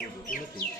નથી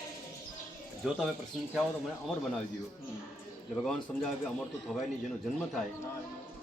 જો તમે પ્રસન્ન થયા હો તો મને અમર બનાવી દો એટલે ભગવાન સમજાવે કે અમર તો થવાય નહીં જેનો જન્મ થાય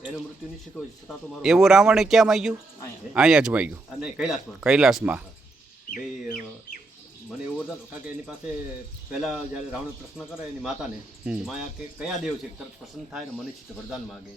એનું મૃત્યુ નિશ્ચિત હોય છતાં તો મારો એવું રાવણે ક્યાં માગ્યું? અહીંયા. જ માગ્યું. અને કૈલાસમાં. કૈલાસમાં. ભાઈ મને એવું વરદાન કારણ કે એની પાસે પહેલાં જ્યારે રાવણ પ્રશ્ન કરે એની માતાને કે માયા કે કયા દેવ છે? તરત પ્રસન્ન થાય ને મને છે વરદાન માગે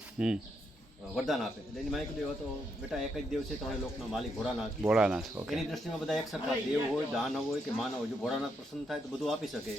વરદાન આપે. એટલે એની માહિતી કીધું એવા તો બેટા એક જ દેવ છે ત્રણેય લોકનો માલિક ભોળાનાથ. ભોળાનાથ એની દ્રષ્ટિમાં બધા એક સરખા દેવ હોય દાનવ હોય કે માનવ હોય. જો ભોળાનાથ પ્રસન્ન થાય તો બધું આપી શકે.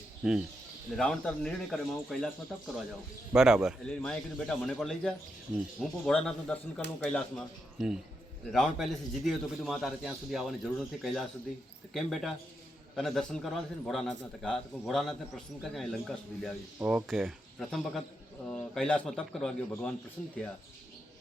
એટલે રાવણ તરફ નિર્ણય કરે હું કૈલાસમાં તપ કરવા જાઉં. બરાબર. એટલે માએ કીધું બેટા મને પણ લઈ જા. હું પણ ભોળાનાથનું દર્શન કરું કૈલાસમાં. રાવણ પહેલેથી જીદી હતો કીધું માં તારે ત્યાં સુધી આવવાની જરૂર નથી કૈલાસ સુધી. કેમ બેટા? તને દર્શન કરવા છે ને ભોળાનાથના? તો કે હા. તો ભોળાનાથને પ્રસન્ન કરીને લંકા સુધી લાવી ઓકે. પ્રથમ વખત કૈલાસમાં તપ કરવા ગયો ભગવાન પ્રસન્ન થયા.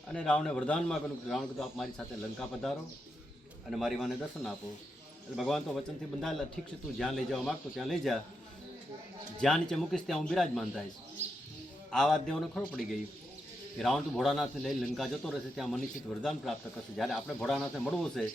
અને રાવણે વરદાન માગ્યું રાવણ કીધું, આપ મારી સાથે લંકા પધારો અને મારી માને દર્શન આપો. એટલે ભગવાન તો વચનથી બંધાયેલા, ઠીક છે, તું જ્યાં લઈ જવા માગતો ત્યાં લઈ જા. જ્યાં નીચે મૂકીશ, ત્યાં હું બિરાજમાન થઈશ. આ વાત દેવોને ખબર પડી ગઈ કે રાવણ તો ભોળાનાથને લઈ લંકા જતો રહેશે, ત્યાં મનિષિત વરદાન પ્રાપ્ત કરશે. જ્યારે આપણે ભોળાનાથને મળવું છે,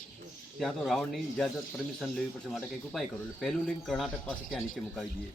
ત્યાં તો રાવણની ઇજાજત, પરમિશન લેવી પડશે માટે કંઈક ઉપાય કરો. એટલે પહેલું લિંક કર્ણાટક પાસે ત્યાં નીચે મુકાવી દઈએ.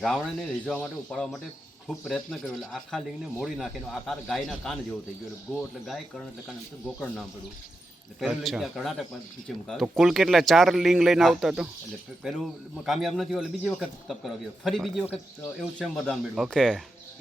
રાવણને લઈ માટે, ઉપાડવા માટે ખૂબ પ્રયત્ન કર્યો એટલે આખા લિંગને મોડી નાખે એનો આકાર ગાયના કાન જેવો થઈ ગયો. એટલે ગો એટલે ગાય કર્ણ એટલે કાન ગોકર્ણ નામ પડ્યું. એટલે પહેલું લિંગ ત્યાં કર્ણાટકમાં નીચે મુકાવ્યું તો કુલ કેટલા? ચાર લિંગ લઈને આવતા તો? એટલે પેલું કામયાબ નથી એટલે બીજી વખત તપ કરવા ગયો. ફરી બીજી વખત એવું સેમ વરદાન મળ્યું. ઓકે.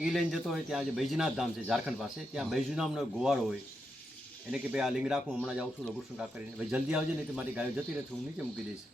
એ લઈને જતો હોય ત્યાં જે બૈજનાથ ધામ છે ઝારખંડ પાસે. ત્યાં બૈજુ નામનો ગોવાળો હોય. એને કે ભાઈ આ લિંગ રાખું હમણાં જ આવું છું લઘુશંકા કરીને. ભાઈ જલ્દી આવજે નહીં તો મારી ગાયો જતી રહેશે હું નીચે મૂકી દઈશ.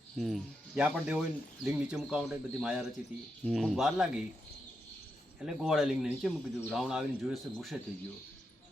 ત્યાં પણ દેવો લિંગ નીચે મૂકવા માટે બધી માયા રચી હતી. ખૂબ વાર લાગી. એટલે ગોવાળે લિંગને નીચે મૂકી દીધું. રાવણ આવીને જોયો છે ગુસ્સે થઈ ગયો.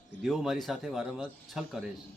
કે દેવો મારી સાથે વારંવાર છલ કરે છે.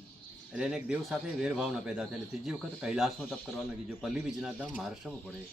એટલે એને એક દેવ સાથે વેરભાવના પેદા થઈ એટલે ત્રીજી વખત કૈલાસમાં તપ કરવા લાગી. જો પલ્લી બીજના ધામ મહારાષ્ટ્રમાં પડે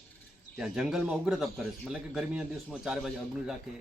ત્યાં જંગલમાં ઉગ્ર તપ કરે છે. મતલબ કે ગરમીના દિવસમાં ચાર બાજુ અગ્નિ રાખે.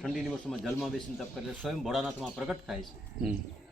ઠંડીની મોસમમાં જલમાં બેસીને તપ કરે. એટલે સ્વયં ભોળાનાથમાં પ્રગટ થાય છે.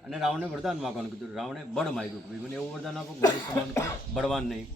અને રાવણે વરદાન માગવાનું કીધું. રાવણે બળ માગ્યું કે મને એવું વરદાન આપો મારી સમાન બળવાન નહીં.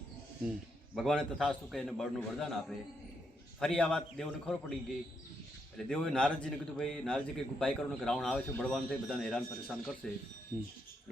ભગવાને તથાસ્તુ કહીને બળનું વરદાન આપે. ફરી આ વાત દેવને ખબર પડી ગઈ. એટલે દેવોએ નારદજીને કીધું ભાઈ નારદજી કંઈક ઉપાય કરો ને કે રાવણ આવે છે બળવાન થઈ બધાને હેરાન પરેશાન કરશે.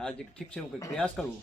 નારદજી ઠીક છે હું કંઈક પ્રયાસ કરું.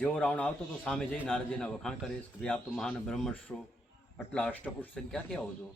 જેવો રાવણ આવતો તો સામે જઈ નારદજીના વખાણ કરીશ કે ભાઈ આપ તો મહાન બ્રહ્મણ છો આટલા અષ્ટપુરુષ થઈને ક્યાંથી આવો છો?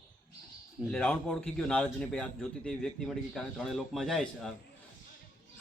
એટલે રાવણ પણ ઓળખી ગયો નારદજીને ભાઈ આ જોતી તેવી વ્યક્તિ મળી ગઈ કારણ કે ત્રણેય લોકમાં જાય છે.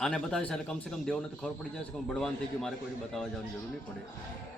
આને બતાવીશ એટલે કમસે કમ દેવને તો ખબર પડી જાય છે કે હું બળવાન થઈ ગયું મારે કોઈને બતાવવા જવાની જરૂર નહીં પડે.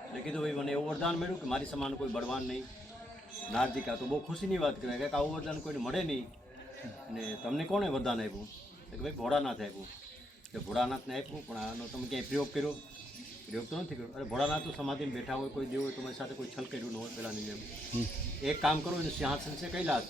એટલે કીધું ભાઈ મને એવું વરદાન મળ્યું કે મારી સમાન કોઈ બળવાન નહીં. નારજી કાં તો બહુ ખુશીની વાત કહેવાય કે આવું વરદાન કોઈને મળે નહીં. અને તમને કોણે વરદાન આપ્યું? કે ભાઈ ભોળાનાથ આપ્યું. કે ભોળાનાથને આપ્યું પણ આનો તમે ક્યાંય પ્રયોગ કર્યો? પ્રયોગ તો નથી કર્યો. અરે ભોળાનાથ તો સમાધિમાં બેઠા હોય કોઈ દેવ હોય તમારી સાથે કોઈ છલ કર્યું ન હોય પહેલાંની જેમ. એક કામ કરો એનું સિંહાસન છે કૈલાસ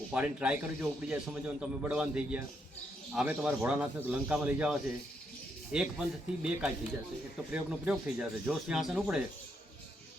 ઉપાડીને ટ્રાય કરજો ઉપડી જાય સમજો ને તમે બળવાન થઈ ગયા. આમે તમારે ભોળાનાથને લંકામાં લઈ જવા છે. એક પંથથી બે કાંઈ થઈ જશે. એક તો પ્રયોગનો પ્રયોગ થઈ જશે. જો સિંહાસન ઉપડે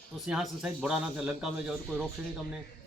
તો સિંહાસન સહિત ભોળાનાથને લંકામાં લઈ જાઓ તો કોઈ રોકશે નહીં તમને.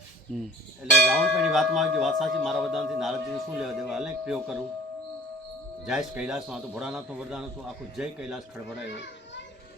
એટલે રાવણ વાતમાં આવી વાત સાચી. મારા વરદાનથી નારદજીને શું લેવા દેવા? હાલે પ્રયોગ કરું. જયશ કૈલાસમાં તો ભોળાનાથનું વરદાન હતું. આખું જય કૈલાસ ખડબડાયો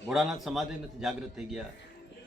ભોળાનાથ સમાધિ નથી જાગૃત થઈ ગયા.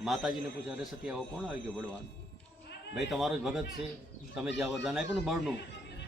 માતાજીને પૂછે અરે સત્યાવો કોણ આવી ગયો બળવાન? ભાઈ, તમારો જ ભગત છે. તમે જે આ વરદાન આપ્યું ને બળનું,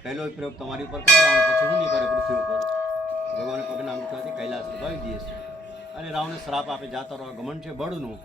પહેલો પ્રયોગ તમારી ઉપર કરો, રાવણ પછી હું નહીં કરે પૃથ્વી ઉપર. ભગવાને પગના અંગૂઠાથી કૈલાસ દબાવી દઈએ છે. અને રાવને શ્રાપ આપે, જાતો રહો ગમન છે બળનું.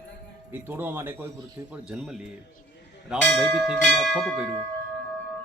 એ તોડવા માટે કોઈ પૃથ્વી પર જન્મ લે. રાવણ ભયભીત થઈ ગયું, મેં ખોટું કર્યું.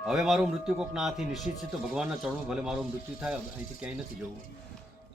હવે મારું મૃત્યુ કોકના હાથથી નિશ્ચિત છે, તો ભગવાનના ચરણો ભલે મારું મૃત્યુ થાય અહીંથી ક્યાંય નથી જવું.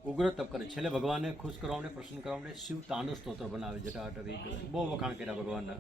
ઉગ્ર તપ કરે. છેલ્લે ભગવાનને ખુશ કરવાને પ્રસન્ન કરવાને શિવ તાંડવ સ્તોત્ર બનાવે જટાટવી બહુ વખાણ કર્યા ભગવાનના.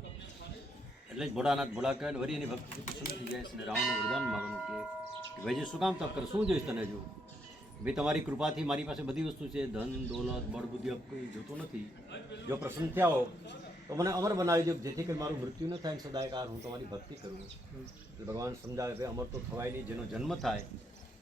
એટલે જ ભોળાનાથ ભોળા કહે વરી એની ભક્તિ પ્રસન્ન થઈ જાય અને રાવણને વરદાન માગવાનું કે ભાઈ શું કામ તપ કરે? શું જોઈશ તને જો ભાઈ, તમારી કૃપાથી મારી પાસે બધી વસ્તુ છે. ધન, દોલત બળબુદ્ધિ કોઈ જોતો નથી. જો પ્રસન્ન થયા હો તો મને અમર બનાવી દો જેથી કરી મારું મૃત્યુ ન થાય સદાયકાર હું તમારી ભક્તિ કરું. એટલે ભગવાન સમજાવે કે અમર તો થવાય નહીં, જેનો જન્મ થાય,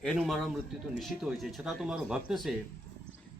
એનું મારું મૃત્યુ તો નિશ્ચિત હોય છે. છતાં તું મારો ભક્ત છે.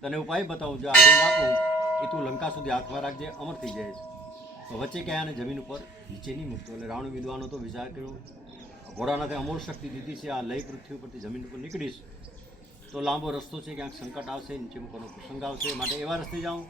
તને ઉપાય બતાવું, જો આગળ આપું કે તું લંકા સુધી હાથમાં રાખજે, અમર થઈ જાય તો વચ્ચે ક્યાં અને જમીન ઉપર? નીચે નહીં મૂકતો. એટલે રાવણ વિદ્વાનો તો વિચાર કર્યો ઘોડાનાથે અમોલ શક્તિ દીધી છે, આ લય પૃથ્વી ઉપરથી જમીન ઉપર નીકળીશ. તો લાંબો રસ્તો છે, ક્યાંક સંકટ આવશે, નીચે મૂકવાનો પ્રસંગ આવશે. માટે એવા રસ્તે જાઉં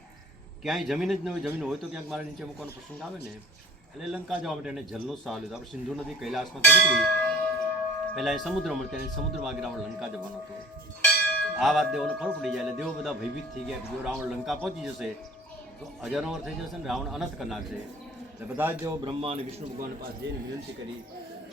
ક્યાંય જમીન જ ન હોય, જમીન હોય તો ક્યાંક મારા નીચે મૂકવાનો પ્રસંગ આવે ને, એટલે લંકા જવા માટે એને જલનો સહાય લીધો. આપણે સિંધુ નદી કૈલાસમાંથી નીકળી. પહેલાં એ સમુદ્ર મળતી અને સમુદ્ર માર્ગે રાવણ લંકા જવાનો હતો. આ વાત દેવોને ખબર પડી જાય, એટલે દેવો બધા ભયભીત થઈ ગયા જો રાવણ લંકા પહોંચી જશે, તો અજરનવર થઈ જશે ને રાવણ અનર્થ કરનારશે એટલે બધા જ દેવો બ્રહ્મા અને વિષ્ણુ ભગવાન પાસે જઈને વિનંતી કરી,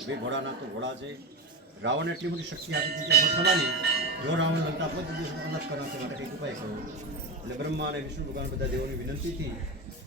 બે ઘોડાના તો ઘોડા છે. રાવણ એટલી બધી શક્તિ આપી કે જો રાવણ લંકા પહોંચી જશે અલગ કરવા માટે કંઈક ઉપાય કરો. એટલે બ્રહ્મા અને વિષ્ણુ ભગવાન બધા દેવોની વિનંતીથી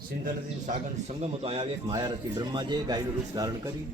સિંધર નદી સાગર સંગમ હતો. અહીંયા એક માયા હતી બ્રહ્માજીએ ગાયનું રૂપ ધારણ કરી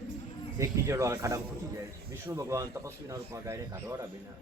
એક કીચડવાળા ખાડામાં ખૂટી જાય. વિષ્ણુ ભગવાન તપસ્વીના રૂપમાં ગાયને કાઢવાડા બેના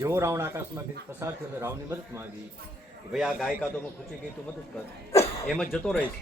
જેવો રાવણ આકાશમાં પસાર થયો રાવણની મદદ માંગી કે ભાઈ આ ગાય કાદોમાં ખૂચી ગઈ તો મદદ કર. એમ જ જતો રહીશ.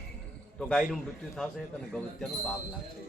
તો ગાયનું મૃત્યુ થશે તને ગૌત્યનું પાપ લાગશે.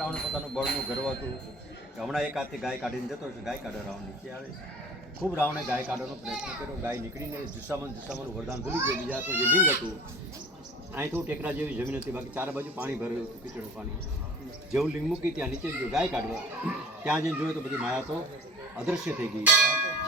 રાવણ પોતાનું બળનું ગર્વ હતું કે હમણાં એક હાથથી ગાય કાઢીને જતો છે ગાય કાઢો રાવણ નીચે આવે. ખૂબ રાવણે ગાય કાઢવાનો પ્રયત્ન કર્યો. ગાય નીકળીને જુસ્સામાં જુસ્સામાં વરદાન ભૂલી ગયો બીજા હાથમાં જે લિંગ હતું. તો ટેકરા જેવી જમીન હતી. બાકી ચારે બાજુ પાણી ભરેલું હતું, કીચડું પાણી. જેવું લિંગ મૂકી ત્યાં નીચે ગયો ગાય કાઢવા. ત્યાં જઈને જોયું તો બધી માયા તો અદૃશ્ય થઈ ગઈ.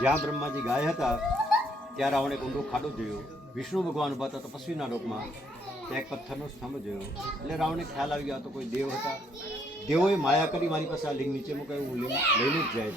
જ્યાં બ્રહ્માજી ગાય હતા, ત્યાં રાવણે ઊંડો ખાડો જોયો. વિષ્ણુ ભગવાન ઊભા હતા તપસ્વીના રૂપમાં ત્યાં એક પથ્થરનો સ્તંભ જોયો. એટલે રાવણને ખ્યાલ આવી ગયો તો કોઈ દેવ હતા. દેવોએ માયા કરી, મારી પાસે આ લિંગ નીચે મૂકાયું, હું લિંગ લઈને જ જાય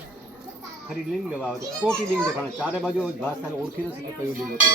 ખરી લિંગ લેવા આવે કોટી લિંગ દેખાણે ચારે બાજુ ઘાસ થાય ઓળખી ન શકે કયું લિંગ હતું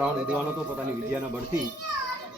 રાવણ છતાં તો પોતાની વિદ્યાના બળથી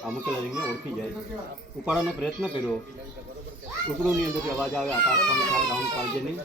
આ મૂકેલા લિંગને ઓળખી જાય. ઉપાડવાનો પ્રયત્ન કર્યો. ટુકડોની અંદરથી અવાજ આવે આકાશ પણ રાવણ પાડજે નહીં.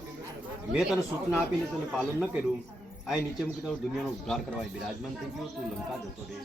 મેં તને સૂચના આપીને તને પાલન ન કર્યું. આ નીચે મૂકી તારો દુનિયાનો ઉદ્ધાર કરવા એ બિરાજમાન થઈ ગયો. તું લંકા જતો રહે.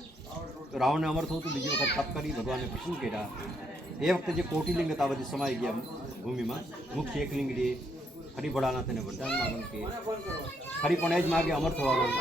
તો રાવણને અમર થયો તું બીજી વખત તપ કરી, ભગવાનને પ્રસન્ન કર્યા. એ વખતે જે કોટી લિંગ હતા, બધી સમાઈ ગયા ભૂમિમાં. મુખ્ય એક લિંગ રે ફરી ભોળાનાથ તેને વરદાન માગણ કે ફરી પણ એ જ માગે અમર થવાનું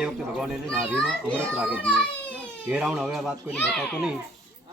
એ વખતે ભગવાન એને નાભીમાં અમૃત રાખી દીધું. હે રાવણ હવે વાત કોઈને બતાવતો નહીં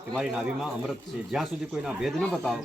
કે મારી નાભીમાં અમૃત છે. જ્યાં સુધી કોઈના ભેદ ન બતાવો,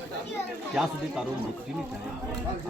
ત્યાં સુધી તારું મૃત્યુ નહીં થાય.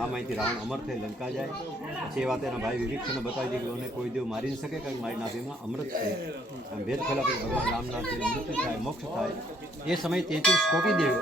આ માહિતી રાવણ અમર થઈ લંકા જાય. પછી એ વાત એના ભાઈ વિભીક્ષણને બતાવી દીધી અને કોઈ દેવ મારી ન શકે કારણ કે મારી નાભીમાં અમૃત છે. ભેદ ફેલા પછી ભગવાન રામનાથજીનું મૃત્યુ થાય, મોક્ષ થાય. એ સમયે તેત્રીસ કોટી દેવ.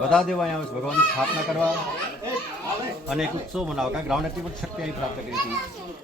બધા દેવ અહીંયા ભગવાનની સ્થાપના કરવા. અને એક ઉત્સવ મનાવવા કારણ કે રાવણ એટલી બધી શક્તિ અહીં પ્રાપ્ત કરી હતી.